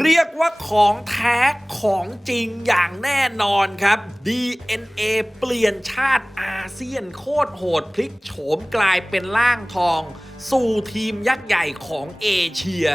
เรียกว่าของแท้ของจริงอย่างแน่นอนครับ DNA เปลี่ยนชาติอาเซียนโคตรโหดพลิกโฉมกลายเป็นล่างทอง สู่ทีมยักษ์ใหญ่ของเอเชีย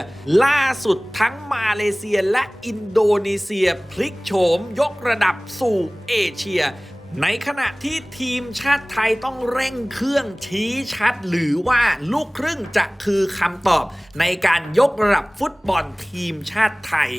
ล่าสุดทั้งมาเลเซียและอินโดนีเซียพลิกโฉมยกระดับสู่เอเชีย ในขณะที่ทีมชาติไทยต้องเร่งเครื่องชี้ชัด หรือว่าลูกครึ่งจะคือคำตอบในการยกระดับฟุตบอลทีมชาติไทย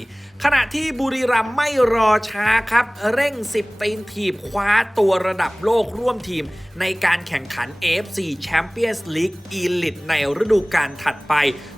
ขณะที่บุรีรัมย์ไม่รอช้าครับ เร่ง 10 ตีนถีบคว้าตัวระดับโลกร่วมทีม ในการแข่งขัน AFC Champions League Elite ในฤดูกาลถัดไป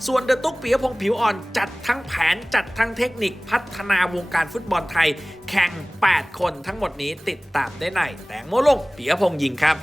ส่วนเดอะตุ๊กปิยพงผิวอ่อนจัดทั้งแผนจัดทั้งเทคนิคพัฒนาวงการฟุตบอลไทย แข่ง 8 คนทั้งหมดนี้ติดตามได้ในแตงโมลงปิยพงษ์ยิงครับ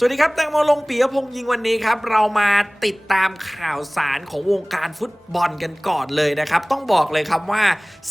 สวัสดีครับแตงโมลงปียพงษ์ยิงวันนี้ครับ เรามาติดตามข่าวสารของวงการฟุตบอลกันก่อนเลยนะครับ ต้องบอกเลยครับว่า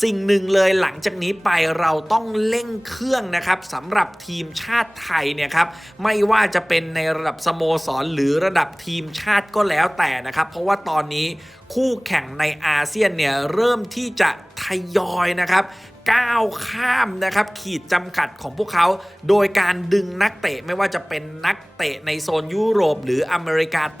สิ่งหนึ่งเลยหลังจากนี้ไปเราต้องเร่งเครื่องนะครับสำหรับทีมชาติไทยเนี่ยครับไม่ว่าจะเป็นในระดับสโมสรหรือระดับทีมชาติก็แล้วแต่นะครับ เพราะว่าตอนนี้คู่แข่งในอาเซียนเนี่ยเริ่มที่จะทยอยนะครับ ก้าวข้ามนะครับขีดจำกัดของพวกเขา โดยการดึงนักเตะไม่ว่าจะเป็นนักเตะในโซนยุโรป หรืออเมริกาใ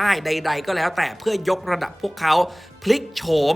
ต้ใด ๆ ก็แล้วแต่เพื่อยกระดับพวกเขาพลิกโฉม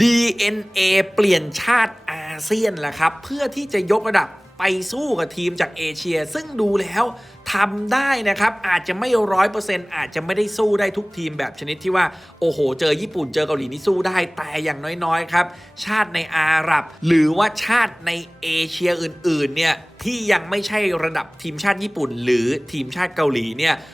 DNA เปลี่ยนชาติอาเซียนแหละครับ เพื่อที่จะยกระดับ ไปสู้กับทีมจากเอเชีย ซึ่งดูแล้วทำได้นะครับ อาจจะไม่ร้อยเปอร์เซ็นต์อาจจะไม่ได้สู้ได้ทุกทีมแบบชนิดที่ว่า โอ้โห เจอญี่ปุ่นเจอเกาหลีนี่สู้ได้แต่อย่างน้อยๆครับ ชาติในอาหรับ หรือว่าชาติในเอเชียอื่นๆเนี่ยที่ยังไม่ใช่ระดับทีมชาติญี่ปุ่น หรือทีมชาติเกาหลีเนี่ย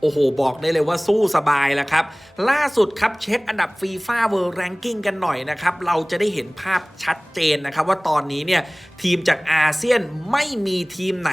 โอ้โห บอกได้เลยว่าสู้สบายแล้วครับ ล่าสุดครับเช็คอันดับฟีฟ่าเวิลด์แรงกิ้งกันหน่อยนะครับ เราจะได้เห็นภาพชัดเจนนะครับ ว่าตอนนี้เนี่ยทีมจากอาเซียนไม่มีทีมไหน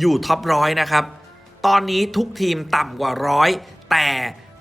อยู่ท็อปร้อยนะครับ ตอนนี้ทุกทีมต่ำกว่าร้อยแต่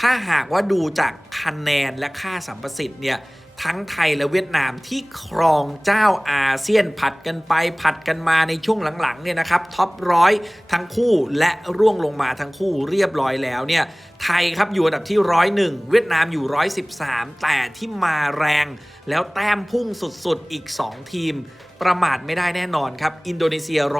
ถ้าหากว่าดูจากคะแนนและค่าสัมประสิทธิ์เนี่ย ทั้งไทยและเวียดนามที่ครองเจ้าอาเซียนผัดกันไปผัดกันมาในช่วงหลังๆเนี่ยนะครับท็อปร้อยทั้งคู่และร่วงลงมาทั้งคู่เรียบร้อยแล้วเนี่ยไทยครับอยู่อันดับที่ร้อยหนึ่งเวียดนามอยู่ร้อยสิบสามแต่ที่มาแรง แล้วแต้มพุ่งสุดๆ อีก 2 ทีม ประมาทไม่ได้แน่นอนครับ อินโดนีเซีย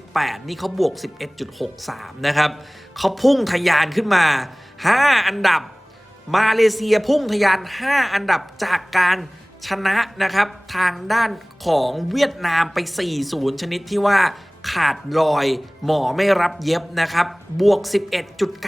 118 นี่เขาบวก 11.63 นะครับเขาพุ่งทะยานขึ้นมา 5 อันดับ มาเลเซียพุ่งทะยาน 5 อันดับจากการชนะนะครับทางด้านของเวียดนามไป 4-0 ชนิดที่ว่าขาดรอยหมอไม่รับเย็บนะครับ บวก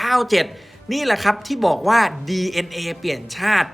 11.97 นี่แหละครับที่บอกว่า DNA เปลี่ยนชาติ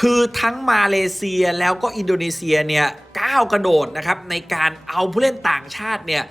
คือทั้งมาเลเซียแล้วก็อินโดนีเซียเนี่ยก้าวกระโดดนะครับในการเอาผู้เล่นต่างชาติเนี่ย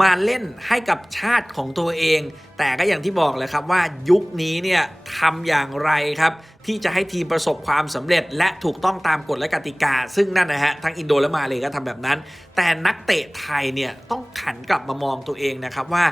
มาเล่นให้กับชาติของตัวเอง แต่ก็อย่างที่บอกเลยครับว่ายุคนี้เนี่ยทำอย่างไรครับ ที่จะให้ทีมประสบความสำเร็จ และถูกต้องตามกฎและกติกา ซึ่งนั่นนะฮะทั้งอินโดและมาเลยก็ทำแบบนั้น แต่นักเตะไทยเนี่ยต้องขันกลับมามองตัวเองนะครับว่า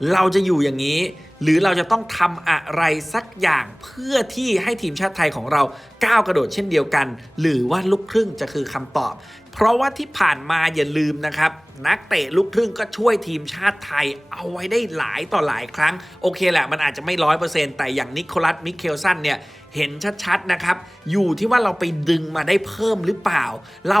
เราจะอยู่อย่างนี้ หรือเราจะต้องทำอะไรสักอย่างเพื่อที่ให้ทีมชาติไทยของเราก้าวกระโดดเช่นเดียวกัน หรือว่าลูกครึ่งจะคือคำตอบ เพราะว่าที่ผ่านมาอย่าลืมนะครับ นักเตะลูกครึ่งก็ช่วยทีมชาติไทย เอาไว้ได้หลายต่อหลายครั้ง โอเคแหละมันอาจจะไม่ร้อยเปอร์เซ็นต์แต่อย่างนิโคลัสมิเคลสันเนี่ย เห็นชัดๆนะครับ อยู่ที่ว่าเราไปดึงมาได้เพิ่มหรือเปล่า เรา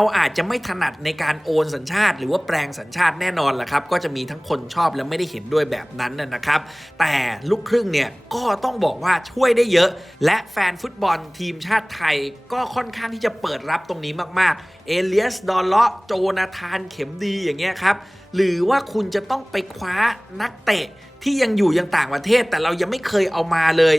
อาจจะไม่ถนัดในการโอนสัญชาติ หรือว่าแปลงสัญชาติแน่นอนแหละครับ ก็จะมีทั้งคนชอบและไม่ได้เห็นด้วยแบบนั้นนะนะครับ แต่ลูกครึ่งเนี่ยก็ต้องบอกว่าช่วยได้เยอะ และแฟนฟุตบอลทีมชาติไทย ก็ค่อนข้างที่จะเปิดรับตรงนี้มากๆ เอเลียส ดอลเลาะโจนาธาน เข็มดีอย่างเงี้ยครับ หรือว่าคุณจะต้องไปคว้านักเตะที่ยังอยู่ยังต่างประเทศ แต่เรายังไม่เคยเอามาเลย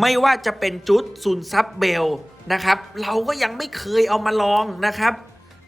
ไม่ว่าจะเป็นจุดซุนซับเบลนะครับ เราก็ยังไม่เคยเอามาลองนะครับ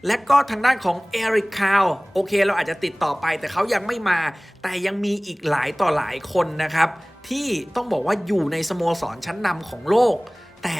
และก็ทางด้านของเอริกคาวโอเค เราอาจจะติดต่อไปแต่เขายังไม่มา แต่ยังมีอีกหลายต่อหลายคนนะครับ ที่ต้องบอกว่าอยู่ในสโมสรชั้นนำของโลก แต่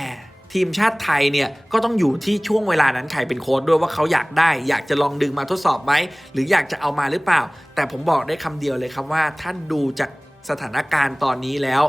ทีมชาติไทยเนี่ยก็ต้องอยู่ที่ช่วงเวลานั้นใครเป็นโค้ดด้วยว่าเขาอยากได้ อยากจะลองดึงมาทดสอบไหมหรืออยากจะเอามาหรือเปล่า แต่ผมบอกได้คำเดียวเลยครับว่าท่านดูจากสถานการณ์ตอนนี้แล้ว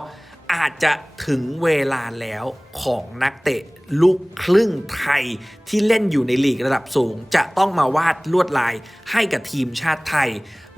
อาจจะถึงเวลาแล้วของนักเตะลูกครึ่งไทยที่เล่นอยู่ในลีกระดับสูง จะต้องมาวาดลวดลายให้กับทีมชาติไทย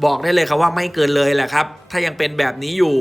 บอกได้เลยครับว่าไม่เกินเลยแหละครับ ถ้ายังเป็นแบบนี้อยู่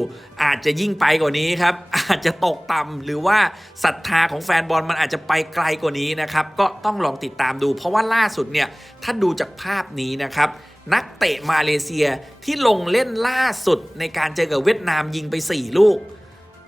อาจจะยิ่งไปกว่านี้ครับ อาจจะตกต่ำหรือว่าศรัทธาของแฟนบอลมันอาจจะไปไกลกว่านี้นะครับ ก็ต้องลองติดตามดู เพราะว่าล่าสุดเนี่ยถ้าดูจากภาพนี้นะครับนักเตะมาเลเซียที่ลงเล่นล่าสุดในการเจอกับเวียดนามยิงไป 4 ลูก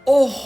โอ้โห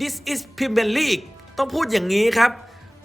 this is Premier League ต้องพูดอย่างนี้ครับ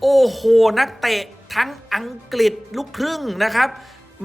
โอ้โห นักเตะทั้งอังกฤษลูกครึ่งนะครับ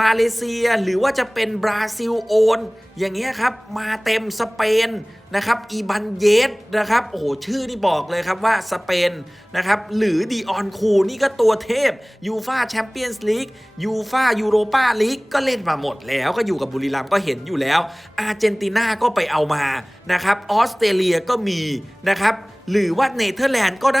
มาเลเซียหรือว่าจะเป็นบราซิลโอน อย่างเงี้ยครับ มาเต็มสเปนนะครับอีบันเยสนะครับโอ้โหชื่อนี่บอกเลยครับว่าสเปนนะครับหรือดีออนคูนี่ก็ตัวเทพยูฟาแชมเปี้ยนส์ลีกยูฟายูโรปาลีกก็เล่นมาหมดแล้วก็อยู่กับบุรีรัมย์ก็เห็นอยู่แล้ว อาร์เจนตินาก็ไปเอามานะครับออสเตรเลียก็มีนะครับหรือว่าเนเธอร์แลนด์ก็ไ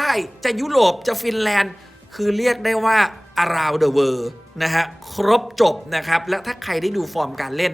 ด้จะยุโรปจะฟินแลนด์ คือเรียกได้ว่า around the world นะฮะครบจบนะครับ และถ้าใครได้ดูฟอร์มการเล่น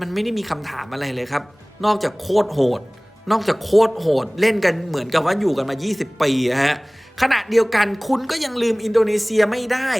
มันไม่ได้มีคำถามอะไรเลยครับ นอกจากโคตรโหด นอกจากโคตรโหด เล่นกันเหมือนกับว่าอยู่กันมา 20 ปีอะฮะขณะเดียวกันคุณก็ยังลืมอินโดนีเซียไม่ได้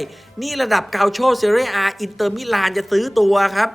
นี่ระดับกาโชเซเรียอาอินเตอร์มิลานจะซื้อตัวครับ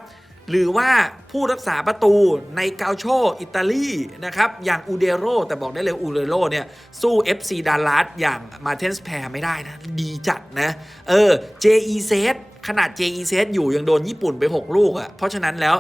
หรือว่าผู้รักษาประตูในกาโชอิตาลีนะครับอย่างอูเดโรแต่บอกได้เลยอูเดโรเนี่ยสู้ FC ดาลัสอย่างมาเทนส์แพรไม่ได้นะ ดีจัดนะ เออ JEZ ขนาด JEZ อยู่ยังโดนญี่ปุ่นไป 6 ลูกอะ่ะ เพราะฉะนั้นแล้ว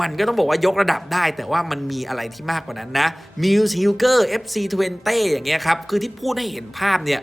มันก็ต้องบอกว่ายกระดับได้ แต่ว่ามันมีอะไรที่มากกว่านั้นนะมิลซิลเกอร์ FC 20อย่างเงี้ยครับ คือที่พูดให้เห็นภาพเนี่ย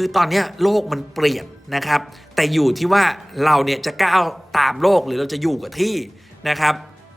คือตอนนี้โลกมันเปลี่ยนนะครับ แต่อยู่ที่ว่าเราเนี่ยจะก้าวตามโลกหรือเราจะอยู่กับที่นะครับ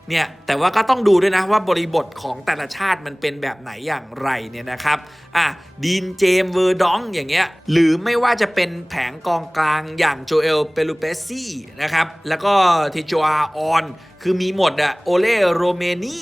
เนี่ยแต่ว่าก็ต้องดูด้วยนะว่าบริบทของแต่ละชาติมันเป็นแบบไหนอย่างไรเนี่ยนะครับอะดีนเจมส์เวอร์ดองอย่างเงี้ยหรือไม่ว่าจะเป็นแผงกองกลางอย่างโจเอลเปลูเปซี่นะครับแล้วก็ทิโจอาออน คือมีหมดอะโอเลโรเมนี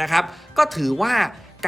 นะครับก็ถือว่า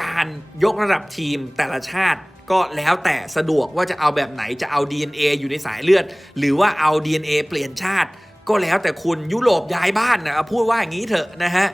การยกระดับทีมแต่ละชาติ ก็แล้วแต่สะดวกว่าจะเอาแบบไหนจะเอา DNA อยู่ในสายเลือด หรือว่าเอา DNA เปลี่ยนชาติ ก็แล้วแต่คุณยุโรปย้ายบ้านนะพูดว่าอย่างนี้เถอะนะฮะ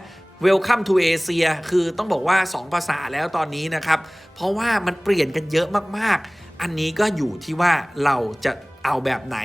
Welcome to Asia คือต้องบอกว่า 2 ภาษาแล้วตอนนี้นะครับ เพราะว่ามันเปลี่ยนกันเยอะมากๆ อันนี้ก็อยู่ที่ว่าเราจะ เอาแบบไหน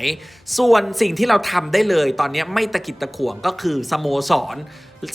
ส่วนสิ่งที่เราทำได้เลย ตอนนี้ไม่ตะกิดตะขวงก็คือสโมสร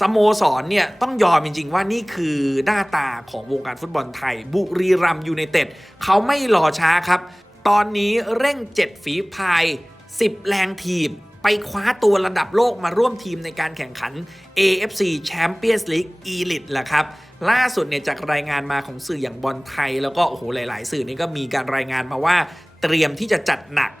สโมสรเนี่ยต้องยอมจริง ๆ ว่านี่คือหน้าตาของวงการฟุตบอลไทย บุรีรัมยูไนเต็ดเขาไม่รอช้าครับ ตอนนี้เร่ง7ฝีพาย 10 แรงทีมไปคว้าตัวระดับโลกมาร่วมทีมในการแข่งขัน AFC Champions League Elite แหละครับ ล่าสุดเนี่ยจากรายงานมาของสื่ออย่างบอลไทย แล้วก็โอ้โหหลาย ๆ สื่อนี่ก็มีการรายงานมาว่า เตรียมที่จะจัดหนัก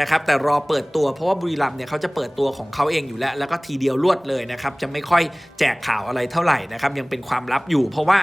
นะครับ แต่รอเปิดตัวเพราะว่าบุรีรัมเนี่ยเขาจะเปิดตัวของเขาเองอยู่แล้ว แล้วก็ทีเดียวรวดเลยนะครับ จะไม่ค่อยแจกข่าวอะไรเท่าไหร่นะครับ ยังเป็นความลับอยู่ เพราะว่า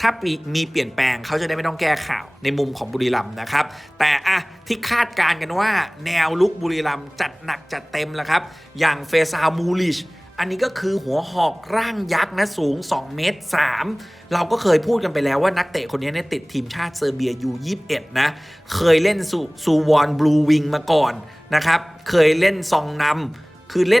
ถ้ามีเปลี่ยนแปลงเขาจะได้ไม่ต้องแก้ข่าวในมุมของบุรีรัมนะครับ แต่อะที่คาดการณ์กันว่า แนวลุกบุรีรัมจัดหนักจัดเต็มแล้วครับ อย่างเฟซามูลิช อันนี้ก็คือหัวหอกร่างยักษ์นะสูง 2 เมตร 3 เราก็เคยพูดกันไปแล้วว่านักเตะคนนี้เนี่ยติดทีมชาติเซอร์เบียอยู่21 นะ เคยเล่นซูซูวอนบลูวิงมาก่อนนะครับ เคยเล่นซองนำคือเล่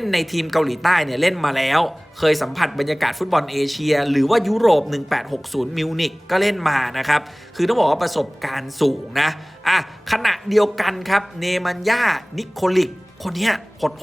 นในทีมเกาหลีใต้เนี่ยเล่นมาแล้ว เคยสัมผัสบรรยากาศฟุตบอลเอเชีย หรือว่ายุโรป 1860 มิวนิกก็เล่นมานะครับ คือต้องบอกว่าประสบการณ์สูงนะอะขณะเดียวกันครับเนมันยานิโคลิก คนนี้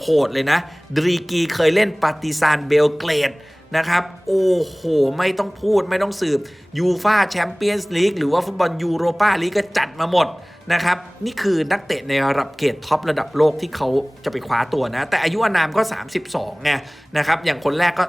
โหดเลยนะดรีกีเคยเล่นปาติซานเบลเกรดนะครับ โอ้โห ไม่ต้องพูดไม่ต้องสืบยูฟาแชมเปี้ยนส์ลีกหรือว่าฟุตบอลยูโรปาลีกก็จัดมาหมดนะครับ นี่คือนักเตะในระดับเกรดท็อประดับโลกที่เขาจะไปคว้าตัวนะ แต่อายุอนามก็ 32ไงนะครับ อย่างคนแรกก็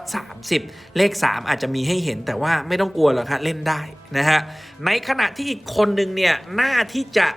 30 เลข 3 อาจจะมีให้เห็นแต่ว่าไม่ต้องกลัวหรอกครับเล่นได้นะฮะในขณะที่อีกคนหนึ่งเนี่ยหน้าที่จะ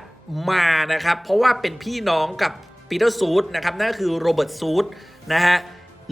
มานะครับ เพราะว่าเป็นพี่น้องกับ ปีเตอร์ซูดนะครับนั่นก็คือโรเบิร์ตซูดนะฮะ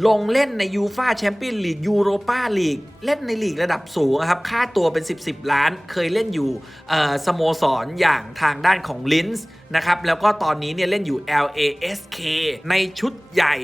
ลงเล่นในยูฟาแชมเปี้ยนลีกยูโรปาลีกเล่นในลีกระดับสูงครับ ค่าตัวเป็น 10 10 ล้าน เคยเล่นอยู่สโมสรอย่างทางด้านของลินส์นะครับ แล้วก็ตอนนี้เนี่ยเล่นอยู่ LASK ในชุดใหญ่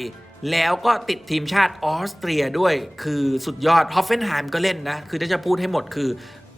แล้วก็ติดทีมชาติออสเตรียด้วย คือสุดยอดฮอฟเฟนไฮม์ก็เล่นนะ คือถ้าจะพูดให้หมดคือ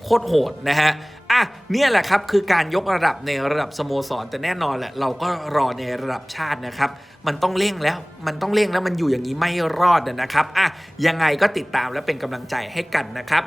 โคตรโหดนะฮะอะเนี่ยแหละครับคือการยกระดับในระดับสโมสร แต่แน่นอนแหละเราก็รอในระดับชาตินะครับ มันต้องเร่งแล้วมันต้องเร่งแล้วมันอยู่อย่างนี้ไม่รอดนะครับอะยังไงก็ติดตามและเป็นกำลังใจให้กันนะครับ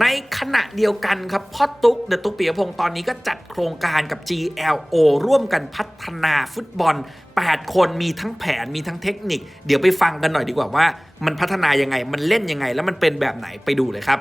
ในขณะเดียวกันครับพ่อตุ๊กเดอะตุ๊กเปียพงศ์ตอนนี้ก็จัดโครงการกับ GLO ร่วมกันพัฒนาฟุตบอล 8 คนมีทั้งแผนมีทั้งเทคนิค เดี๋ยวไปฟังกันหน่อยดีกว่าว่า มันพัฒนายังไงมันเล่นยังไง แล้วมันเป็นแบบไหนไปดูเลยครับ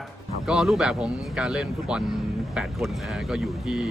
ก็รูปแบบของการเล่นฟุตบอล 8 คนนะฮะก็อยู่ที่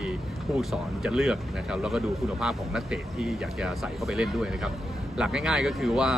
ผู้ฝึกสอนจะเลือกนะครับแล้วก็ดูคุณภาพของนักเตะที่อยากจะใส่เข้าไปเล่นด้วยนะครับหลักง่ายๆก็คือว่า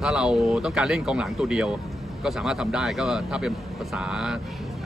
ถ้าเราต้องการเล่นกองหลังตัวเดียว ก็สามารถทำได้ก็ถ้าเป็นภาษา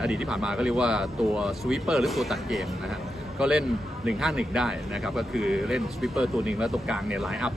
อดีตที่ผ่านมาก็เรียกว่าตัวสวีปเปอร์หรือตัวตัดเกมนะฮะก็เล่น 1-5-1 ได้นะครับก็คือเล่นสวีปเปอร์ตัวหนึ่งแล้วตรงกลางเนี่ยไลน์อัพ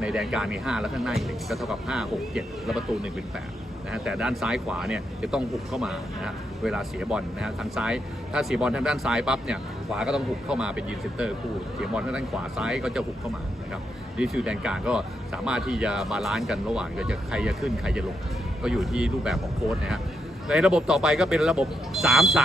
ในแดนกลางมี5แล้วข้างในหนึ่งก็เท่ากับ 5 6 7 แล้วประตู 1 เป็น8นะฮะแต่ด้านซ้ายขวาเนี่ยจะต้องหุบเข้ามานะฮะเวลาเสียบอลนะฮะทางซ้าย ถ้าเสียบอลทางด้านซ้ายปั๊บเนี่ยขวาก็ต้องหุบเข้ามาเป็นยืนเซนเตอร์คู่เสียบอลทางด้านขวาซ้ายก็จะหุบเข้ามานะครับนี่คือแดนกลางก็สามารถที่จะบาลานซ์กันระหว่างจะใครจะขึ้นใครจะลง ก็อยู่ที่รูปแบบของโค้ดนะฮะ ในระบบต่อไปก็เป็นระบบ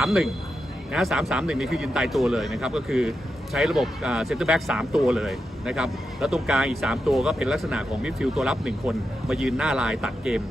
3-3-1 นะ3-3-1 นี่คือยืนตายตัวเลยนะครับ ก็คือใช้ระบบเซ็นเตอร์แบ็ก3ตัวเลยนะครับ แล้วตรงกลางอีก 3 ตัวก็เป็นลักษณะของมิดฟิลด์ตัวรับ 1 คน มายืนหน้าลายตัดเกม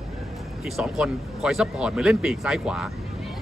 อีก 2 คนคอยซัพพอร์ตเหมือนเล่นปีกซ้ายขวา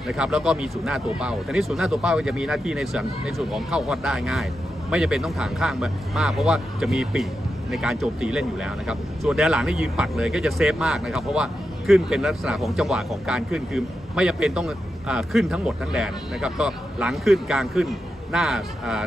นะครับแล้วก็มีศูนย์หน้าตัวเป้า แต่นี่ศูนย์หน้าตัวเป้าก็จะมีหน้าที่ในส่วนในส่วนของเข้าฮอตได้ง่าย ไม่จำเป็นต้องถางข้างมาก เพราะว่าจะมีปีกในการโจมตีเล่นอยู่แล้วนะครับ ส่วนแดนหลังนี่ยืนปักเลยก็จะเซฟมากนะครับ เพราะว่า ขึ้นเป็นลักษณะของจังหวะของการขึ้นคือไม่จำเป็นต้องอขึ้นทั้งหมดทั้งแดนนะครับก็หลังขึ้นกลางขึ้นหน้า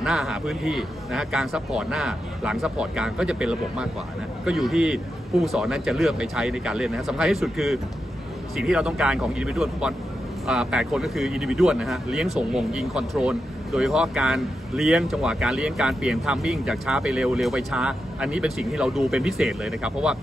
หน้าหาพื้นที่นะฮะกลางซัพพอร์ตหน้าหลังซัพพอร์ตกลางก็จะเป็นระบบมากกว่านะก็อยู่ที่ผู้สอนนั้นจะเลือกไปใช้ในการเล่นนะฮะสำคัญที่สุดคือสิ่งที่เราต้องการของอินดิวิดวลฟุตบอลแปดคนก็คืออินดิวิดวลนะฮะเลี้ยงส่งมงยิงคอนโทรลโดยเฉพาะการเลี้ยงจังหวะการเลี้ยงการเปลี่ยนทัมมิ่งจากช้าไปเร็วเร็วไปช้า อันนี้เป็นสิ่งที่เราดูเป็นพิเศษเลยนะครับ เพราะว่า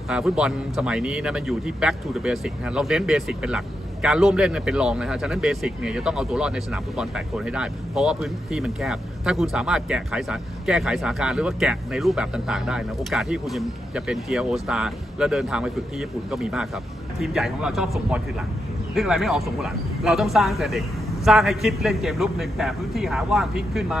ฟุตบอลสมัยนี้นะมันอยู่ที่ back to the basic นะเราเน้นเบสิกเป็นหลักการร่วมเล่นเป็นรองนะฮะ ฉะนั้นเบสิกเนี่ยจะต้องเอาตัวรอดในสนามฟุตบอล 8 คนให้ได้ เพราะว่าพื้นที่มันแคบ ถ้าคุณสามารถแกะไขสาแก้ไขสาการหรือว่าแกะในรูปแบบต่างๆ ได้นะ โอกาสที่คุณจะจะเป็นเกียโอสตาร์แล้วเดินทางไปฝึกที่ญี่ปุ่นก็มีมากครับ ทีมใหญ่ของเราชอบส่งบอลคืนหลัง เรื่องอะไรไม่ออกส่งหลัง เราต้องสร้างแต่เด็ก สร้างให้คิดเล่นเกมลุกหนึ่งแต่พื้นที่หาว่างพลิกขึ้นมา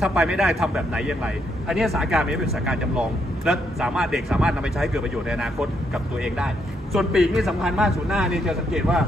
ถ้าไปไม่ได้ทำแบบไหนอย่างไร อันนี้สถานการณ์นี้เป็นสถานการณ์จำลอง และสามารถเด็กสามารถนำไปใช้ให้เกิดประโยชน์ในอนาคตกับตัวเองได้ ส่วนปีกนี่สำคัญมากศูนย์หน้านี่จะสังเกตว่า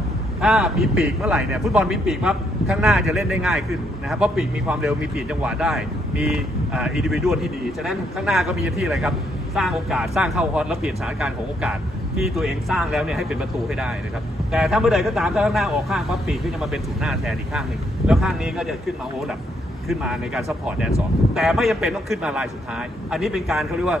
ถ้ามีปีกเมื่อไหร่เนี่ยฟุตบอลมีปีกปั๊บข้างหน้าจะเล่นได้ง่ายขึ้นนะครับเพราะปีกมีความเร็วมีเปลี่ยนจังหวะได้ มีอินดิวิดวลที่ดี ฉะนั้นข้างหน้าก็มีที่อะไรครับ สร้างโอกาสสร้างเข้าฮอตแล้วเปลี่ยนสถานการณ์ของโอกาส ที่ตัวเองสร้างแล้วเนี่ยให้เป็นประตูให้ได้นะครับ แต่ถ้าเมื่อใดก็ตามถ้าข้างหน้าออกข้างปั๊บปีกก็จะมาเป็นศูนย์หน้าแทนอีกข้างหนึ่งแล้วข้างนี้ก็จะขึ้นมาโอ้แบบขึ้นมาในการซัพพอร์ตแดนสองแต่ไม่จำเป็นต้องขึ้นมาลายสุดท้าย อันนี้เป็นการเขาเรียกว่า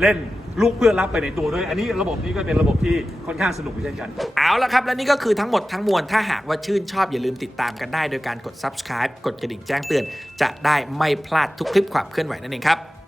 เล่นลุกเพื่อรับไปในตัวด้วย อันนี้ระบบนี้ก็เป็นระบบที่ค่อนข้างสนุกเช่นกัน เอาละครับ และนี่ก็คือทั้งหมดทั้งมวล ถ้าหากว่าชื่นชอบอย่าลืมติดตามกันได้โดยการกด subscribe กดกระดิ่งแจ้งเตือน จะได้ไม่พลาดทุกคลิปความเคลื่อนไหวนั่นเองครับ